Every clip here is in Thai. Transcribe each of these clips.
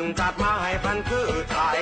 ดจัดมาให้พันพืชไทย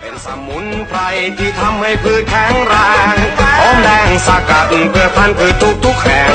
เป็นสมุนไพรที่ทำให้พืชแข็งแรงหอมแดงสกัดเพื่อพันพืชทุกทุกแห่ง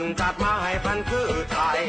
สกัดจัดมาให้พันธุ์พืชไทย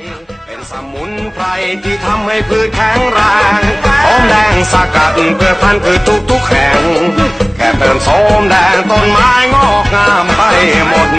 เป็นสมุนไพรที่ทำให้พืชแข็งแรงหอมแดงสกัดเพื่อพันธุ์พืชทุกทุกแห่ง แค่เติมโสมแดงต้นไม้งอกงามไปหมด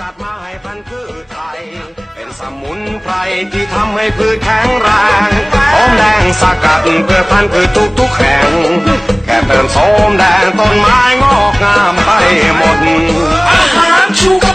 จัดมาให้พันธุ์พืชไทยเป็นสมุนไพรที่ทำให้พืชแข็งแรงหอมแดงสกัดเพื่อพันธุ์พืชทุกทุกแห่งแค่เติมโสมแดงต้นไม้งอกงามไปหมดอาหารชูก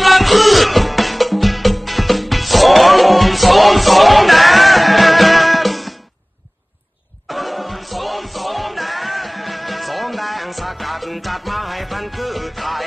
สกัดจัดมาให้พันธุ์พืชไทย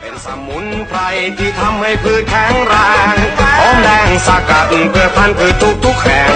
เป็นสมุนไพรที่ทำให้พืชแข็งแรงหอมแดงสกัดเพื่อพันธุ์พืชทุกทุกแห่ง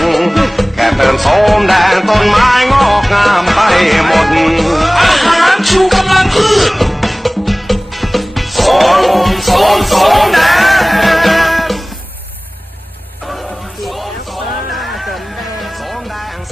แค่เติมโสมแดงต้นไม้งอกงามไปหมด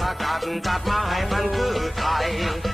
สกัดจัดมาให้พันธุ์พืชไทย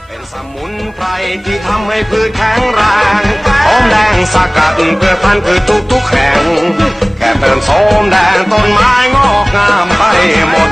เป็นสมุนไพรที่ทำให้พืชแข็งแรงหอมแดงสกัดเพื่อพันธุ์พืชทุกทุกแห่งแค่เติมโสมแดงต้นไม้งอกงามไปหมด